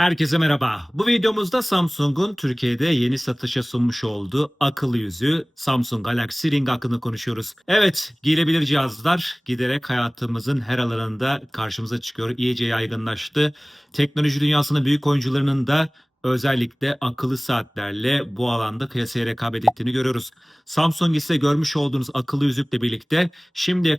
Herkese merhaba. Bu videomuzda Samsung'un Türkiye'de yeni satışa sunmuş olduğu akıllı yüzüğü Samsung Galaxy Ring hakkında konuşuyoruz. Evet, giyilebilir cihazlar giderek hayatımızın her alanında karşımıza çıkıyor. İyice yaygınlaştı. Teknoloji dünyasının büyük oyuncularının da özellikle akıllı saatlerle bu alanda kıyasaya rekabet ettiğini görüyoruz. Samsung ise görmüş olduğunuz akıllı yüzükle birlikte şimdiye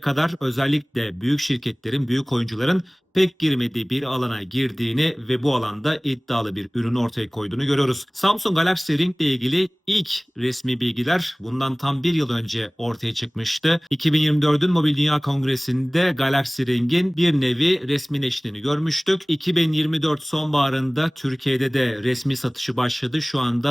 kadar özellikle büyük şirketlerin, büyük oyuncuların pek girmediği bir alana girdiğini ve bu alanda iddialı bir ürün ortaya koyduğunu görüyoruz. Samsung Galaxy Ring ile ilgili ilk resmi bilgiler bundan tam bir yıl önce ortaya çıkmıştı. 2024'ün Mobil Dünya Kongresi'nde Galaxy Ring'in bir nevi resmileştiğini görmüştük. 2024 sonbaharında Türkiye'de de resmi satışı başladı. Şu anda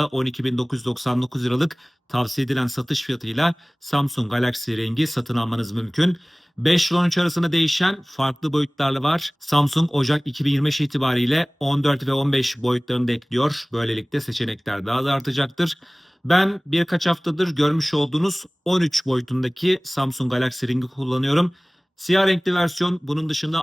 12.999 liralık tavsiye edilen satış fiyatıyla Samsung Galaxy Ring'i satın almanız mümkün. 5 ile 13 arasında değişen farklı boyutlarla var. Samsung Ocak 2025 itibariyle 14 ve 15 boyutlarını da ekliyor. Böylelikle seçenekler daha da artacaktır. Ben birkaç haftadır görmüş olduğunuz 13 boyutundaki Samsung Galaxy Ring'i kullanıyorum. Siyah renkli versiyon bunun dışında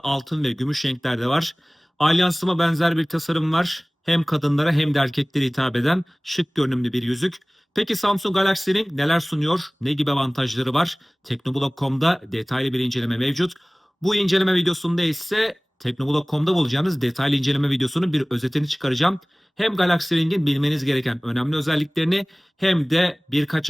altın ve gümüş renklerde var. Alyansıma benzer bir tasarım var. Hem kadınlara hem de erkeklere hitap eden şık görünümlü bir yüzük. Peki Samsung Galaxy Ring neler sunuyor? Ne gibi avantajları var? Teknoblog.com'da detaylı bir inceleme mevcut. Bu inceleme videosunda ise Teknoblog.com'da bulacağınız detaylı inceleme videosunun bir özetini çıkaracağım. Hem Galaxy Ring'in bilmeniz gereken önemli özelliklerini hem de birkaç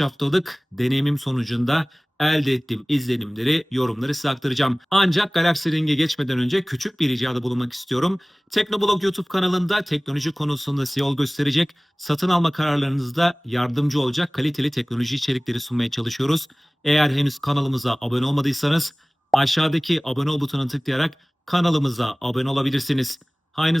haftalık deneyimim sonucunda elde ettiğim izlenimleri, yorumları size aktaracağım. Ancak Galaxy Ring'e geçmeden önce küçük bir ricada bulunmak istiyorum. Teknoblog YouTube kanalında teknoloji konusunda size yol gösterecek, satın alma kararlarınızda yardımcı olacak kaliteli teknoloji içerikleri sunmaya çalışıyoruz. Eğer henüz kanalımıza abone olmadıysanız aşağıdaki abone ol butonuna tıklayarak kanalımıza abone olabilirsiniz. Aynı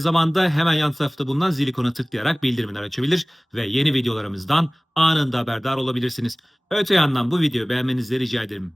zamanda hemen yan tarafta bulunan zil ikonuna tıklayarak bildirimler açabilir ve yeni videolarımızdan anında haberdar olabilirsiniz. Öte yandan bu videoyu beğenmenizi rica ederim.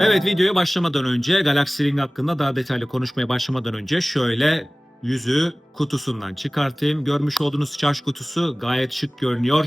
Evet videoya başlamadan önce Galaxy Ring hakkında daha detaylı konuşmaya başlamadan önce şöyle yüzüğü kutusundan çıkartayım. Görmüş olduğunuz şarj kutusu gayet şık görünüyor.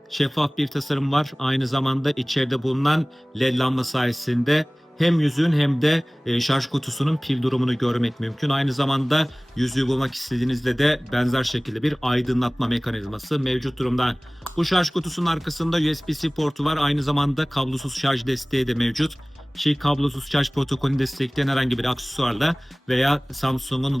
Şeffaf bir tasarım var. Aynı zamanda içeride bulunan led lamba sayesinde hem yüzüğün hem de e, şarj kutusunun pil durumunu görmek mümkün. Aynı zamanda yüzüğü bulmak istediğinizde de benzer şekilde bir aydınlatma mekanizması mevcut durumda. Bu şarj kutusunun arkasında USB-C portu var. Aynı zamanda kablosuz şarj desteği de mevcut ki kablosuz şarj protokolünü destekleyen herhangi bir aksesuarla veya Samsung'un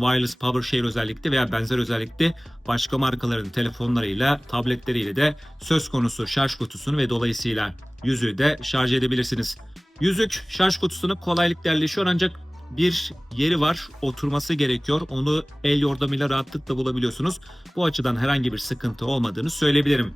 wireless power share özellikle veya benzer özellikle başka markaların telefonlarıyla, tabletleriyle de söz konusu şarj kutusunu ve dolayısıyla yüzüğü de şarj edebilirsiniz. Yüzük şarj kutusunu kolaylıkla yerleşiyor ancak bir yeri var oturması gerekiyor. Onu el yordamıyla rahatlıkla bulabiliyorsunuz. Bu açıdan herhangi bir sıkıntı olmadığını söyleyebilirim.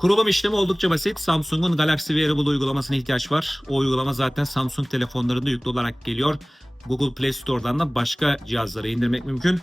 Kurulum işlemi oldukça basit. Samsung'un Galaxy Wearable uygulamasına ihtiyaç var. O uygulama zaten Samsung telefonlarında yüklü olarak geliyor. Google Play Store'dan da başka cihazlara indirmek mümkün.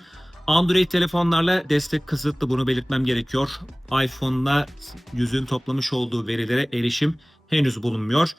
Android telefonlarla destek kısıtlı bunu belirtmem gerekiyor. iPhone'la yüzüğün toplamış olduğu verilere erişim henüz bulunmuyor.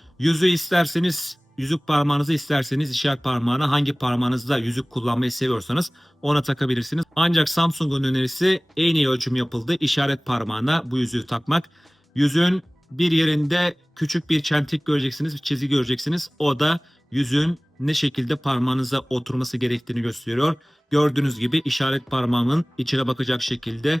Yüzüğü isterseniz yüzük parmağınızı isterseniz işaret parmağına hangi parmağınızda yüzük kullanmayı seviyorsanız ona takabilirsiniz. Ancak Samsung'un önerisi en iyi ölçüm yapıldı. işaret parmağına bu yüzüğü takmak. Yüzüğün bir yerinde küçük bir çentik göreceksiniz, bir çizgi göreceksiniz. O da yüzüğün ne şekilde parmağınıza oturması gerektiğini gösteriyor. Gördüğünüz gibi işaret parmağımın içine bakacak şekilde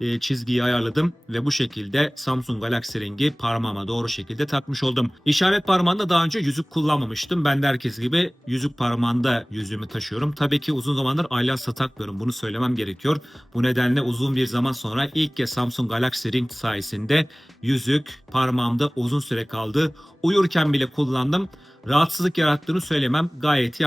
e, çizgiyi ayarladım ve bu şekilde Samsung Galaxy Ring'i parmağıma doğru şekilde takmış oldum. İşaret parmağında daha önce yüzük kullanmamıştım. Ben de herkes gibi yüzük parmağında yüzüğümü taşıyorum. Tabii ki uzun zamandır alyansa takmıyorum. Bunu söylemem gerekiyor. Bu nedenle uzun bir zaman sonra ilk kez Samsung Galaxy Ring sayesinde yüzük parmağımda uzun süre kaldı. Uyurken bile kullandım. Rahatsızlık yarattığını söylemem gayet iyi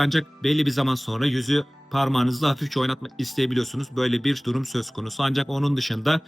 ancak belli bir zaman sonra yüzü parmağınızla hafifçe oynatmak isteyebiliyorsunuz. Böyle bir durum söz konusu. Ancak onun dışında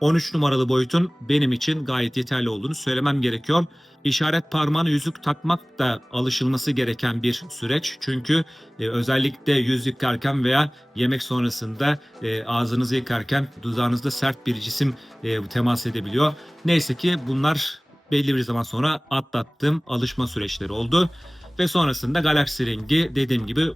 13 numaralı boyutun benim için gayet yeterli olduğunu söylemem gerekiyor. İşaret parmağına yüzük takmak da alışılması gereken bir süreç. Çünkü e, özellikle yüz yıkarken veya yemek sonrasında e, ağzınızı yıkarken dudağınızda sert bir cisim e, temas edebiliyor. Neyse ki bunlar belli bir zaman sonra atlattığım alışma süreçleri oldu. Ve sonrasında Galaxy Ring'i dediğim gibi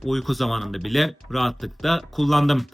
uyku zamanında bile rahatlıkla kullandım.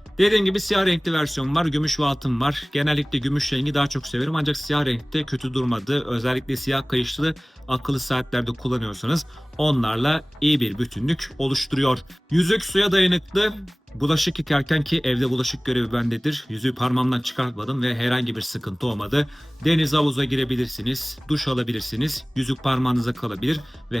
Dediğim gibi siyah renkli versiyon var. Gümüş ve altın var. Genellikle gümüş rengi daha çok severim ancak siyah renkte kötü durmadı. Özellikle siyah kayışlı akıllı saatlerde kullanıyorsanız onlarla iyi bir bütünlük oluşturuyor. Yüzük suya dayanıklı. Bulaşık yıkarken ki evde bulaşık görevi bendedir. Yüzüğü parmağımdan çıkartmadım ve herhangi bir sıkıntı olmadı. Deniz havuza girebilirsiniz, duş alabilirsiniz, yüzük parmağınıza kalabilir ve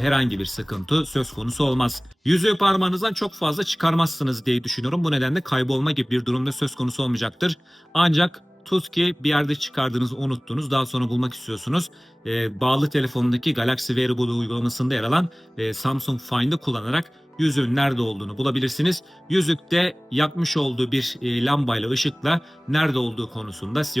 herhangi bir sıkıntı söz konusu olmaz. Yüzüğü parmağınızdan çok fazla çıkarmazsınız diye düşünüyorum. Bu nedenle kaybolma gibi bir durumda söz konusu olmayacaktır. Ancak tut ki bir yerde çıkardığınızı unuttunuz, daha sonra bulmak istiyorsunuz. Ee, bağlı telefonundaki Galaxy Wearable uygulamasında yer alan e, Samsung Find'ı kullanarak yüzüğün nerede olduğunu bulabilirsiniz. Yüzükte yakmış olduğu bir e, lambayla ışıkla nerede olduğu konusunda size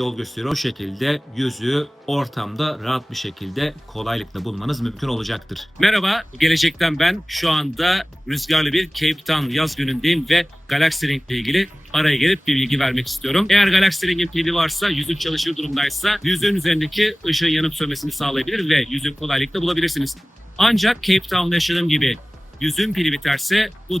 yol gösteriyor. O şekilde yüzüğü ortamda rahat bir şekilde kolaylıkla bulmanız mümkün olacaktır. Merhaba, gelecekten ben. Şu anda rüzgarlı bir Cape Town yaz günündeyim ve Galaxy Ring ile ilgili araya gelip bir bilgi vermek istiyorum. Eğer Galaxy Ring'in pili varsa, yüzük çalışır durumdaysa yüzüğün üzerindeki ışığın yanıp sönmesini sağlayabilir ve yüzüğü kolaylıkla bulabilirsiniz. Ancak Cape Town'da yaşadığım gibi yüzüğün pili biterse bu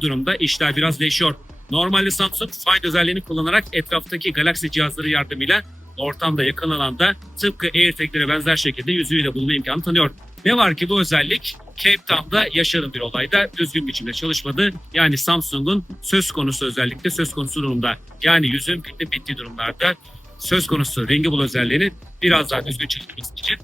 durumda işler biraz değişiyor. Normalde Samsung Find özelliğini kullanarak etraftaki Galaxy cihazları yardımıyla ortamda yakın alanda tıpkı AirTag'lere benzer şekilde yüzüğüyle bulma imkanı tanıyor. Ne var ki bu özellik Cape Town'da yaşadığım bir olayda düzgün biçimde çalışmadı. Yani Samsung'un söz konusu özellikle söz konusu durumda. Yani yüzüğün pilinin bittiği durumlarda söz konusu Ringable özelliğini biraz daha düzgün çalışması için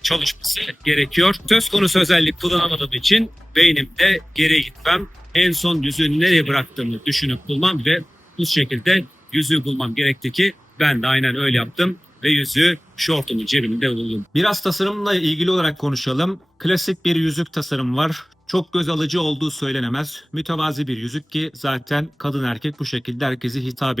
çalışması gerekiyor. Söz konusu özellik kullanamadığım için beynimde geriye gitmem, en son yüzüğü nereye bıraktığımı düşünüp bulmam ve bu şekilde yüzüğü bulmam gerekti ki ben de aynen öyle yaptım ve yüzüğü şortumun cebimde buldum. Biraz tasarımla ilgili olarak konuşalım. Klasik bir yüzük tasarım var. Çok göz alıcı olduğu söylenemez. Mütevazi bir yüzük ki zaten kadın erkek bu şekilde herkese hitap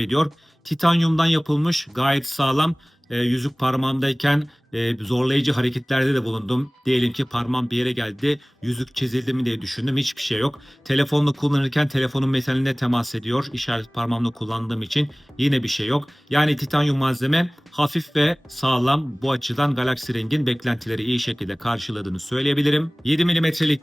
ediyor. Titanyumdan yapılmış gayet sağlam. E, yüzük parmağımdayken e, zorlayıcı hareketlerde de bulundum. Diyelim ki parmağım bir yere geldi, yüzük çizildi mi diye düşündüm. Hiçbir şey yok. Telefonla kullanırken telefonun metaline temas ediyor. İşaret parmağımla kullandığım için yine bir şey yok. Yani titanyum malzeme hafif ve sağlam. Bu açıdan Galaxy Ring'in beklentileri iyi şekilde karşıladığını söyleyebilirim. 7 mm'lik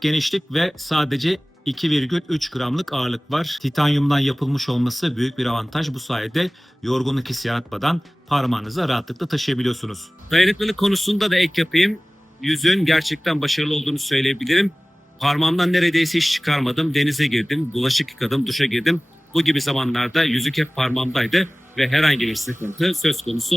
genişlik ve sadece 2,3 gramlık ağırlık var. Titanyumdan yapılmış olması büyük bir avantaj. Bu sayede yorgunluk hissi yaratmadan parmağınıza rahatlıkla taşıyabiliyorsunuz. Dayanıklılık konusunda da ek yapayım. Yüzüğün gerçekten başarılı olduğunu söyleyebilirim. Parmağımdan neredeyse hiç çıkarmadım. Denize girdim, bulaşık yıkadım, duşa girdim. Bu gibi zamanlarda yüzük hep parmağımdaydı ve herhangi bir sıkıntı söz konusu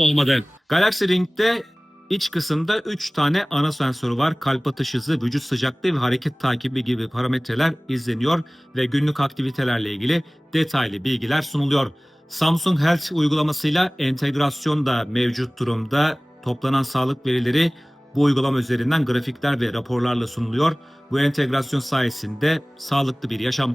olmadı. Galaxy Ring'de İç kısımda 3 tane ana sensörü var. Kalp atış hızı, vücut sıcaklığı ve hareket takibi gibi parametreler izleniyor ve günlük aktivitelerle ilgili detaylı bilgiler sunuluyor. Samsung Health uygulamasıyla entegrasyon da mevcut durumda. Toplanan sağlık verileri bu uygulama üzerinden grafikler ve raporlarla sunuluyor. Bu entegrasyon sayesinde sağlıklı bir yaşam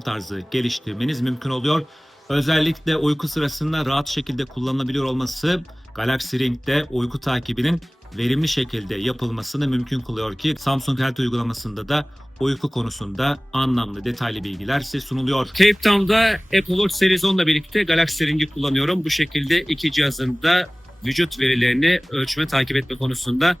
tarzı geliştirmeniz mümkün oluyor. Özellikle uyku sırasında rahat şekilde kullanılabiliyor olması Galaxy Ring'de uyku takibinin verimli şekilde yapılmasını mümkün kılıyor ki Samsung Health uygulamasında da uyku konusunda anlamlı detaylı bilgiler size sunuluyor. Cape Town'da Apple Watch Series 10 ile birlikte Galaxy Ring'i kullanıyorum. Bu şekilde iki cihazın da vücut verilerini ölçme, takip etme konusunda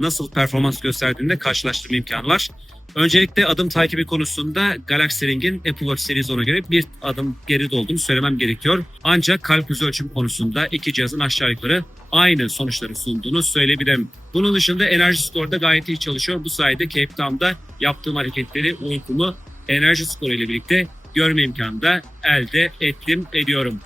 nasıl performans gösterdiğinde karşılaştırma imkanı var. Öncelikle adım takibi konusunda Galaxy Ring'in Apple Watch Series 10'a göre bir adım geride olduğunu söylemem gerekiyor. Ancak kalp hızı ölçüm konusunda iki cihazın aşağı yukarı aynı sonuçları sunduğunu söyleyebilirim. Bunun dışında enerji skoru da gayet iyi çalışıyor. Bu sayede Cape Town'da yaptığım hareketleri, uykumu enerji skoru ile birlikte görme imkanı da elde ettim ediyorum.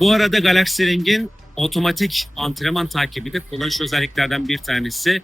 Bu arada Galaxy Ring'in otomatik antrenman takibi de kullanışlı özelliklerden bir tanesi.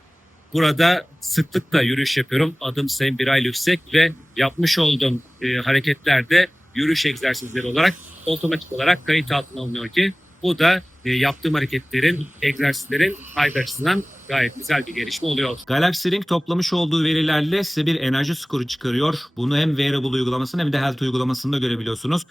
Burada sıklıkla yürüyüş yapıyorum. Adım sayım bir ay yüksek ve yapmış olduğum e, hareketlerde yürüyüş egzersizleri olarak otomatik olarak kayıt altına alınıyor ki bu da e, yaptığım hareketlerin, egzersizlerin kaydı açısından gayet güzel bir gelişme oluyor. Galaxy Ring toplamış olduğu verilerle size bir enerji skoru çıkarıyor. Bunu hem Wearable uygulamasında hem de Health uygulamasında görebiliyorsunuz.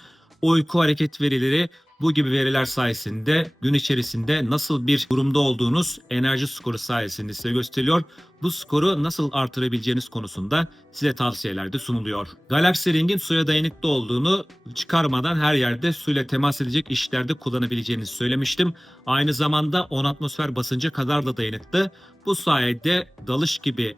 Uyku hareket verileri bu gibi veriler sayesinde gün içerisinde nasıl bir durumda olduğunuz enerji skoru sayesinde size gösteriliyor. Bu skoru nasıl artırabileceğiniz konusunda size tavsiyeler de sunuluyor. Galaxy Ring'in suya dayanıklı olduğunu çıkarmadan her yerde suyla temas edecek işlerde kullanabileceğinizi söylemiştim. Aynı zamanda 10 atmosfer basınca kadar da dayanıklı. Bu sayede dalış gibi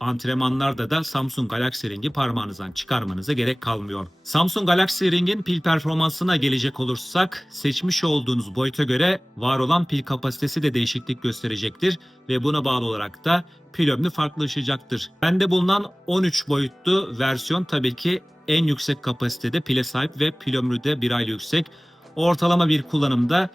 antrenmanlarda da Samsung Galaxy Ring'i parmağınızdan çıkarmanıza gerek kalmıyor. Samsung Galaxy Ring'in pil performansına gelecek olursak seçmiş olduğunuz boyuta göre var olan pil kapasitesi de değişiklik gösterecektir ve buna bağlı olarak da pil ömrü farklılaşacaktır. Bende bulunan 13 boyutlu versiyon tabii ki en yüksek kapasitede pile sahip ve pil ömrü de bir aylık yüksek. Ortalama bir kullanımda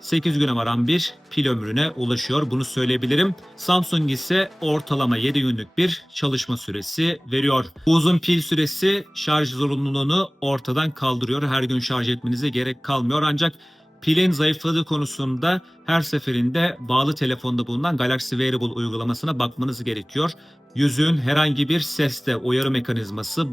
8 güne varan bir pil ömrüne ulaşıyor. Bunu söyleyebilirim. Samsung ise ortalama 7 günlük bir çalışma süresi veriyor. Bu uzun pil süresi şarj zorunluluğunu ortadan kaldırıyor. Her gün şarj etmenize gerek kalmıyor. Ancak pilin zayıfladığı konusunda her seferinde bağlı telefonda bulunan Galaxy Wearable uygulamasına bakmanız gerekiyor. Yüzüğün herhangi bir seste uyarı mekanizması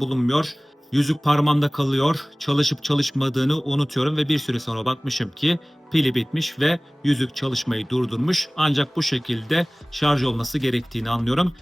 bulunmuyor. Yüzük parmağımda kalıyor. Çalışıp çalışmadığını unutuyorum ve bir süre sonra bakmışım ki pili bitmiş ve yüzük çalışmayı durdurmuş. Ancak bu şekilde şarj olması gerektiğini anlıyorum.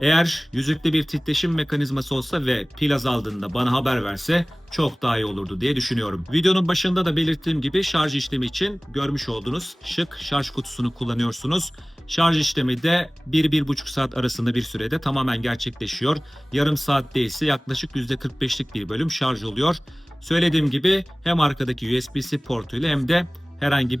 Eğer yüzükte bir titreşim mekanizması olsa ve pil azaldığında bana haber verse çok daha iyi olurdu diye düşünüyorum. Videonun başında da belirttiğim gibi şarj işlemi için görmüş olduğunuz şık şarj kutusunu kullanıyorsunuz. Şarj işlemi de 1-1,5 saat arasında bir sürede tamamen gerçekleşiyor. Yarım saatte ise yaklaşık %45'lik bir bölüm şarj oluyor. Söylediğim gibi hem arkadaki USB-C portuyla hem de herhangi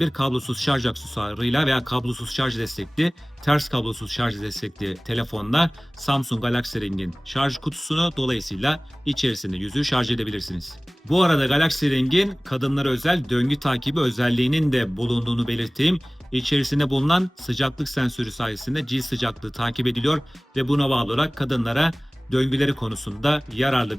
bir kablosuz şarj aksesuarıyla veya kablosuz şarj destekli, ters kablosuz şarj destekli telefonla Samsung Galaxy Ring'in şarj kutusunu dolayısıyla içerisinde yüzüğü şarj edebilirsiniz. Bu arada Galaxy Ring'in kadınlara özel döngü takibi özelliğinin de bulunduğunu belirteyim. İçerisinde bulunan sıcaklık sensörü sayesinde cilt sıcaklığı takip ediliyor ve buna bağlı olarak kadınlara döngüleri konusunda yararlı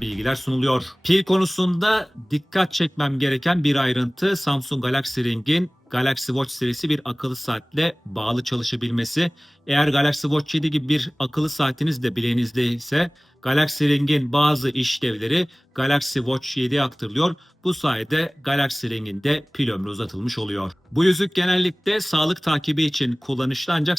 bilgiler sunuluyor. Pil konusunda dikkat çekmem gereken bir ayrıntı Samsung Galaxy Ring'in Galaxy Watch serisi bir akıllı saatle bağlı çalışabilmesi. Eğer Galaxy Watch 7 gibi bir akıllı saatiniz de bileğinizde ise Galaxy Ring'in bazı işlevleri Galaxy Watch 7'ye aktarılıyor. Bu sayede Galaxy Ring'in de pil ömrü uzatılmış oluyor. Bu yüzük genellikle sağlık takibi için kullanışlı ancak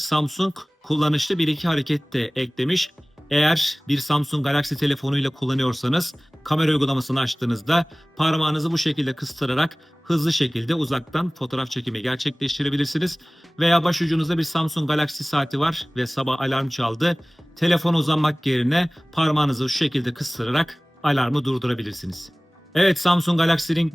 Samsung kullanışlı bir iki hareket de eklemiş. Eğer bir Samsung Galaxy telefonuyla kullanıyorsanız kamera uygulamasını açtığınızda parmağınızı bu şekilde kıstırarak hızlı şekilde uzaktan fotoğraf çekimi gerçekleştirebilirsiniz. Veya başucunuzda bir Samsung Galaxy saati var ve sabah alarm çaldı. Telefona uzanmak yerine parmağınızı şu şekilde kıstırarak alarmı durdurabilirsiniz. Evet Samsung Galaxy Ring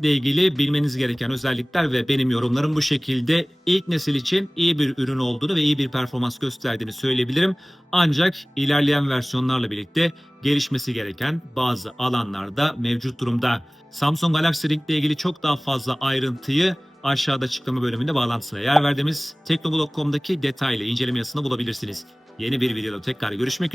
ile ilgili bilmeniz gereken özellikler ve benim yorumlarım bu şekilde ilk nesil için iyi bir ürün olduğunu ve iyi bir performans gösterdiğini söyleyebilirim. Ancak ilerleyen versiyonlarla birlikte gelişmesi gereken bazı alanlarda mevcut durumda. Samsung Galaxy Ring ile ilgili çok daha fazla ayrıntıyı aşağıda açıklama bölümünde bağlantısına yer verdiğimiz teknoblog.com'daki detaylı inceleme yazısını bulabilirsiniz. Yeni bir videoda tekrar görüşmek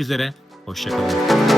üzere. Hoşçakalın.